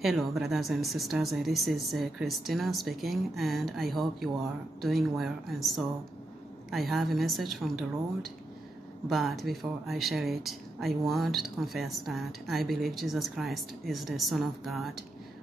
Hello, brothers and sisters. This is uh, Christina speaking, and I hope you are doing well. And so, I have a message from the Lord, but before I share it, I want to confess that I believe Jesus Christ is the Son of God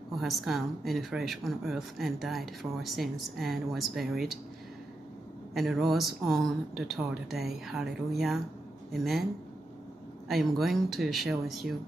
who has come in flesh on earth and died for our sins and was buried and rose on the third day. Hallelujah. Amen. I am going to share with you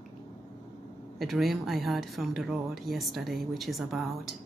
a dream I had from the Lord yesterday, which is about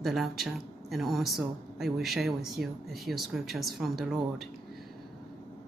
the rapture. And also, I will share with you a few scriptures from the Lord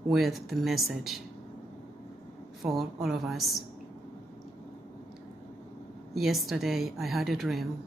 with the message for all of us. Yesterday, I had a dream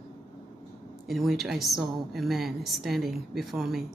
in which I saw a man standing before me.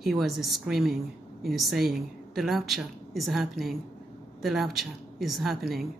He was screaming and saying, The rapture is happening, the rapture is happening.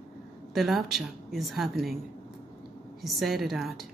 The rapture is happening. He said that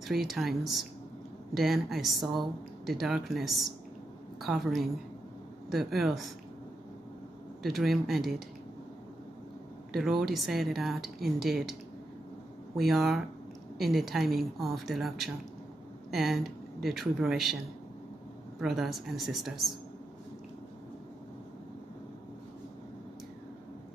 three times. Then I saw the darkness covering the earth. The dream ended. The Lord said that indeed we are in the timing of the rapture and the tribulation, brothers and sisters.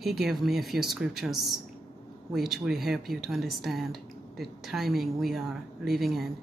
He gave me a few scriptures which will help you to understand the timing we are living in.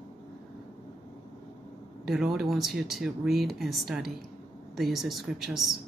The Lord wants you to read and study these scriptures.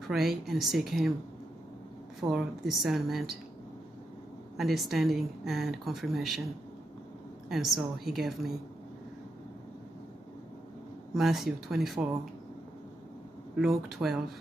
Pray and seek Him for discernment, understanding, and confirmation. And so He gave me Matthew 24, Luke 12,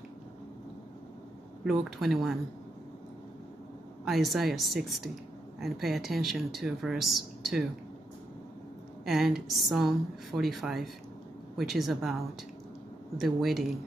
Luke 21, Isaiah 60, and pay attention to verse 2, and Psalm 45, which is about the wedding.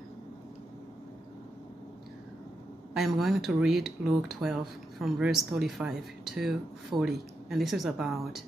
I am going to read Luke 12 from verse 35 to 40, and this is about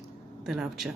the rapture.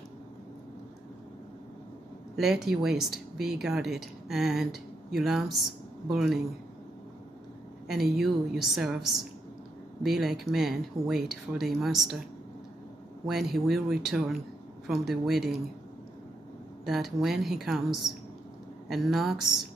Let your waist be guarded and your lamps burning and you yourselves be like men who wait for their master when he will return from the wedding, that when he comes and knocks,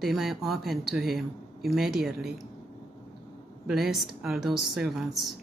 they may open to him immediately. Blessed are those servants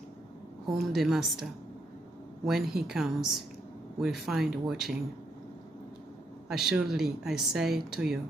whom the master, when he comes, will find watching. Assuredly, I say to you,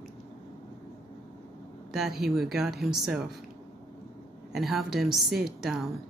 that he will guard himself and have them sit down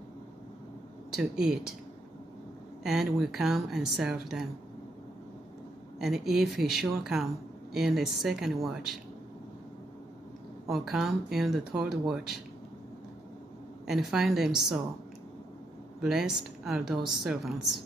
to eat and will come and serve them. And if he shall come in the second watch, or come in the third watch, and find them so, blessed are those servants.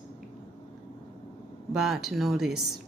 But know this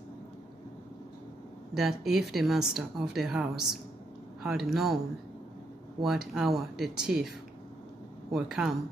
that if the master of the house had known what hour the thief would come,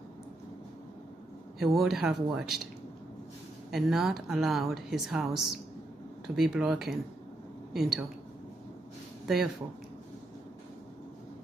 he would have watched and not allowed his house to be broken into. Therefore,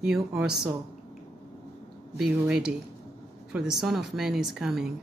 you also be ready, for the Son of Man is coming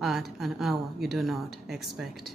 at an hour you do not expect.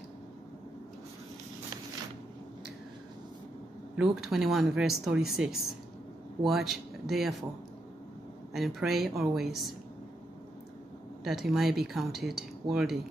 Luke 21, verse 36. Watch therefore, and pray always, that we might be counted worthy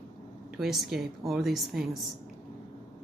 to escape all these things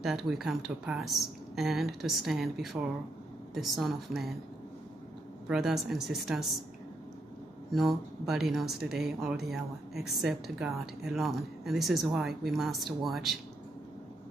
that will come to pass and to stand before the Son of Man. Brothers and sisters, nobody knows the day or the hour except God alone, and this is why we must watch,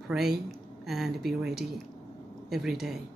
pray, and be ready every day.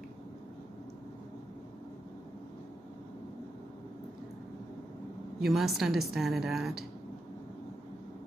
You must understand that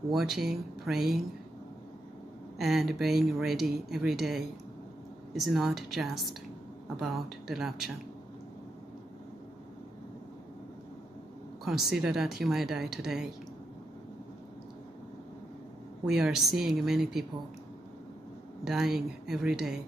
watching, praying, and being ready every day is not just about the rapture. Consider that you might die today. We are seeing many people dying every day.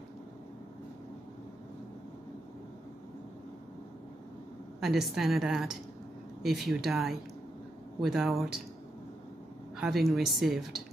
Understand that if you die without having received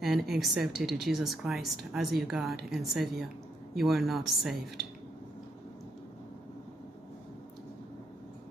and accepted Jesus Christ as your God and Savior, you are not saved.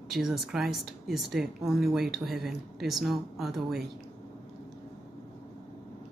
Jesus Christ is the only way to heaven. There's no other way.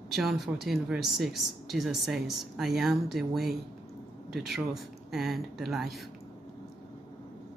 John 14, verse 6, Jesus says, I am the way, the truth, and the life.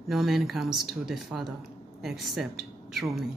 No man comes to the Father except through me.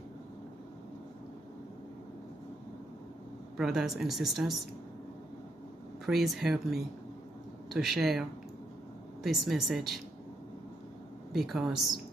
Brothers and sisters, please help me to share this message because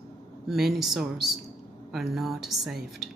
many souls are not saved.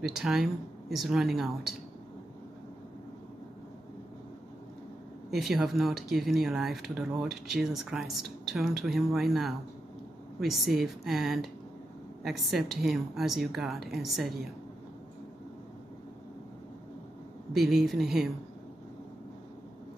The time is running out. If you have not given your life to the Lord Jesus Christ, turn to Him right now. Receive and accept Him as your God and Savior. Believe in Him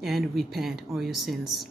and repent all your sins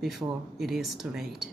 before it is too late.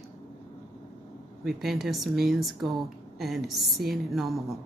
Repentance means go and sin no more.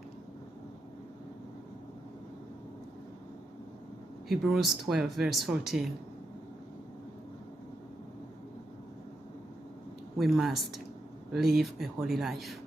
Hebrews 12, verse 14. We must live a holy life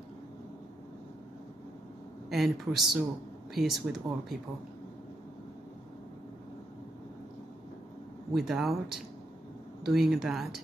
and pursue peace with all people. Without doing that,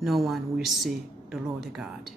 no one will see the Lord God.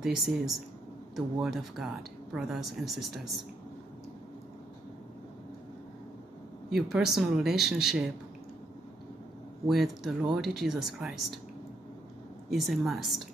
This is the Word of God, brothers and sisters. Your personal relationship with the Lord Jesus Christ is a must.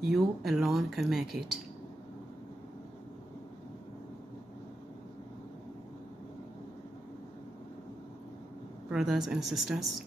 You alone can make it. Brothers and sisters,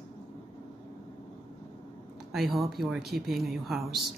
I hope you are keeping your house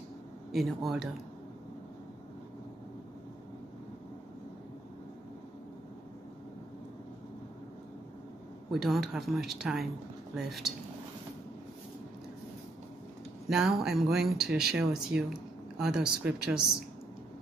in order. We don't have much time left. Now I'm going to share with you other scriptures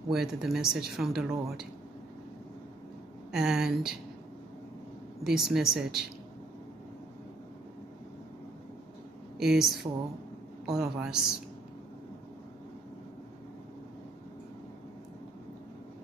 with the message from the Lord. And this message is for all of us.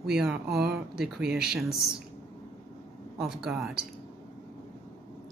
We are all the creations of God,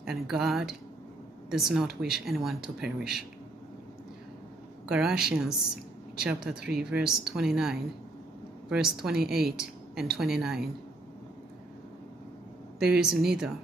and God does not wish anyone to perish. Galatians chapter 3, verse 29, verse 28 and 29. There is neither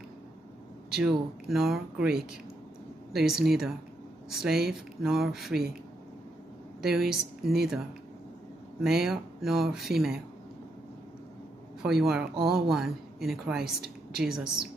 Jew nor Greek, there is neither slave nor free. There is neither male nor female, for you are all one in Christ Jesus.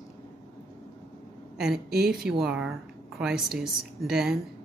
And if you are Christ's, then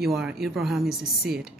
you are Abraham's seed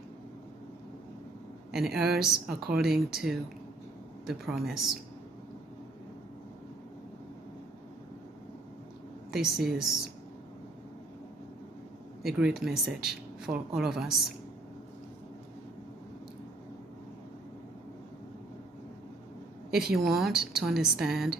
and heirs according to the promise. This is a great message for all of us. If you want to understand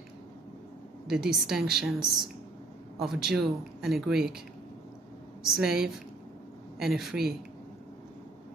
the distinctions of Jew and a Greek, slave and free,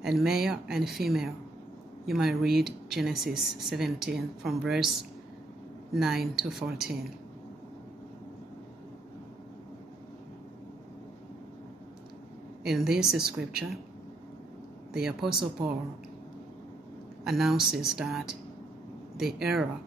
and male and female, you might read Genesis 17 from verse 9 to 14. In this scripture, the Apostle Paul announces that the era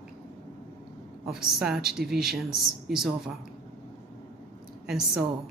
of such divisions is over. And so,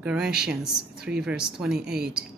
Galatians 3 verse 28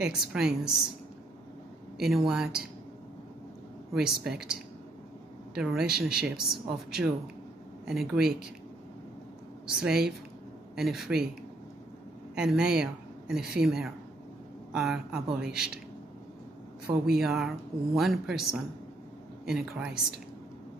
explains in what respect the relationships of Jew and Greek, slave and a free, and male and a female are abolished. For we are one person in Christ,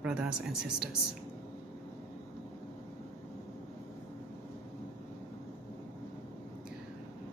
brothers and sisters.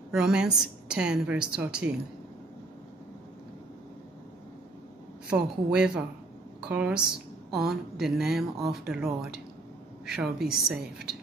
Romans 10, verse 13. For whoever calls on the name of the Lord shall be saved.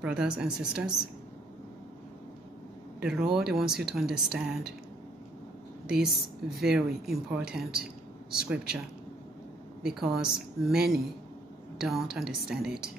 Brothers and sisters, the Lord wants you to understand this very important scripture because many don't understand it.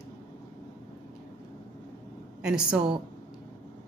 And so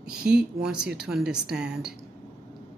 he wants you to understand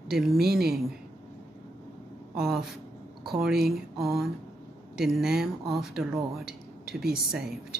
the meaning of calling on the name of the Lord to be saved.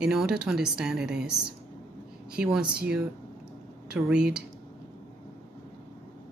In order to understand this, he wants you to read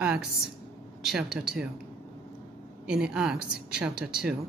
Acts chapter 2. In Acts chapter 2,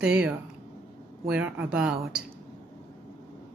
there were about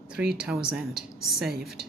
3,000 saved.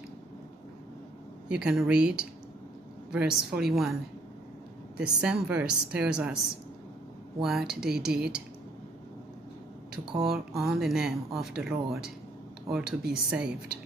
You can read verse 41. The same verse tells us what they did to call on the name of the Lord or to be saved.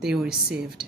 They received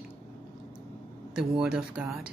the Word of God.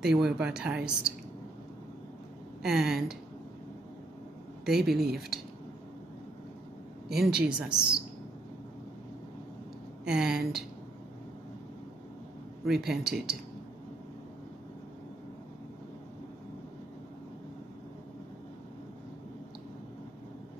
They were baptized and they believed in Jesus and repented.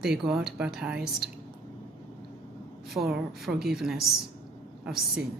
They got baptized for forgiveness of sin.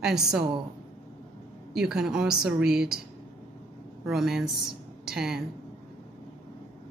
And so you can also read Romans 10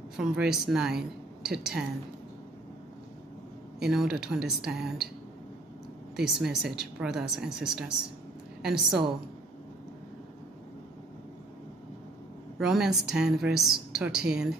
from verse 9 to 10 in order to understand this message, brothers and sisters. And so, Romans 10, verse 13,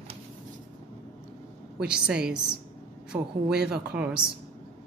which says, For whoever calls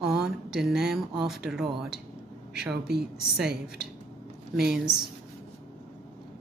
on the name of the Lord shall be saved, means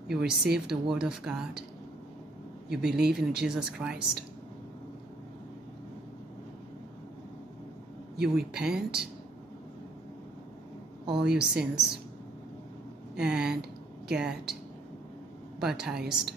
you receive the Word of God, you believe in Jesus Christ, you repent all your sins and get baptized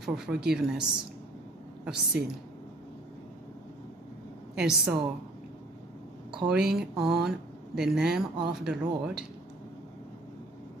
for forgiveness of sin. And so, calling on the name of the Lord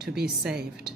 to be saved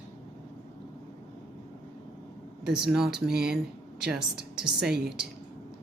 does not mean just to say it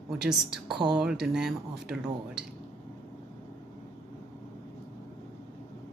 or just to call the name of the Lord.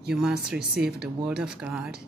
You must receive the Word of God,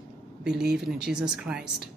believe in Jesus Christ,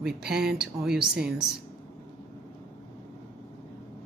repent all your sins,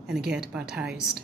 and get baptized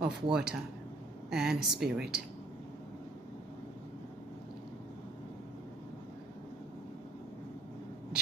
of water and spirit.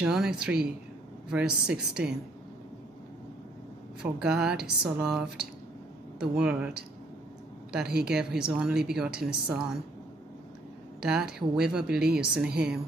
John 3, verse 16 For God so loved the world that he gave his only begotten Son, that whoever believes in him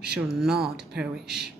should not perish,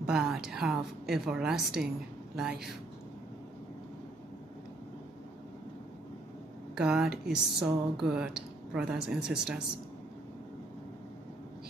but have everlasting life. God is so good, brothers and sisters.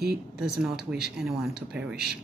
He does not wish anyone to perish.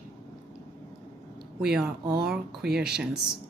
We are all creations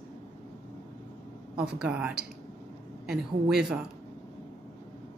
of God, and whoever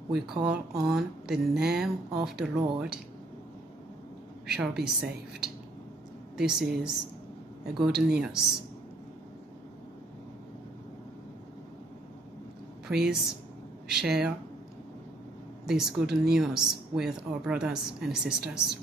will call on the name of the Lord shall be saved. This is a good news. Please share this good news with our brothers and sisters.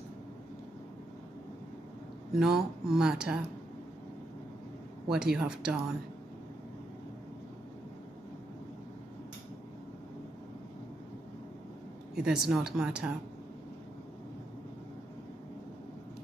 No matter what you have done, it does not matter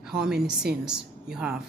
how many sins you have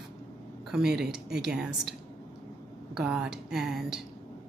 committed against God and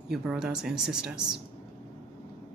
your brothers and sisters.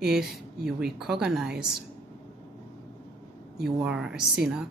If you recognize you are a sinner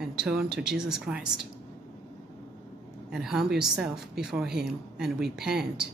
and turn to Jesus Christ and humble yourself before Him and repent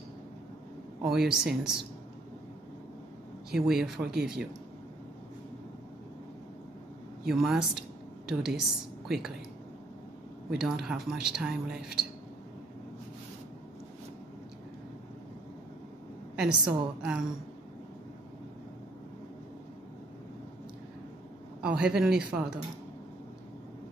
all your sins, He will forgive you. You must do this quickly. We don't have much time left. And so, um, our Heavenly Father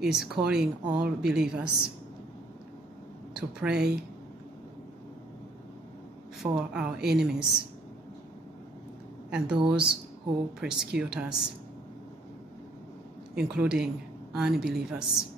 is calling all believers to pray for our enemies and those who persecute us, including unbelievers.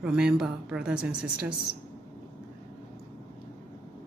Remember, brothers and sisters,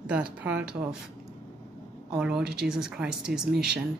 that part of our Lord Jesus Christ's mission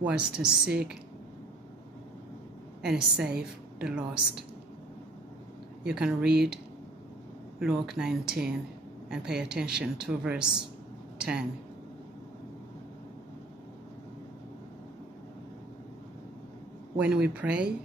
was to seek and save the lost. You can read Luke 19 and pay attention to verse 10. When we pray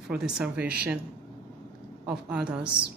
for the salvation of others,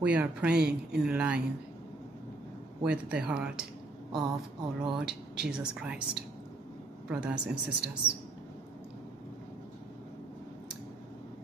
we are praying in line with the heart of our Lord Jesus Christ, brothers and sisters.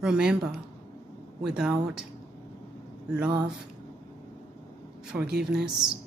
Remember, without love, forgiveness,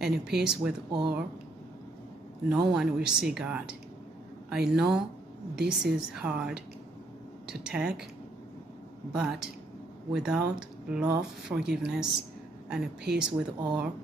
and peace with all, no one will see God. I know this is hard to take, but without love, forgiveness, and peace with all,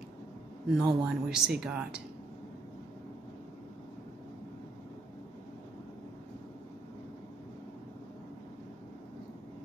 no one will see God.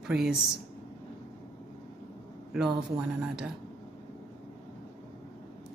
Please love one another,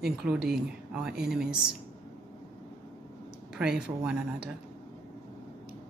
including our enemies. Pray for one another.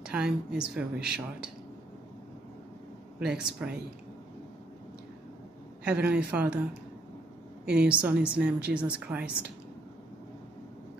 Time is very short. Let's pray. Heavenly Father, in your Son's name, Jesus Christ,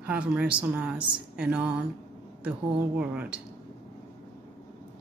have mercy on us and on the whole world.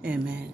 Amen.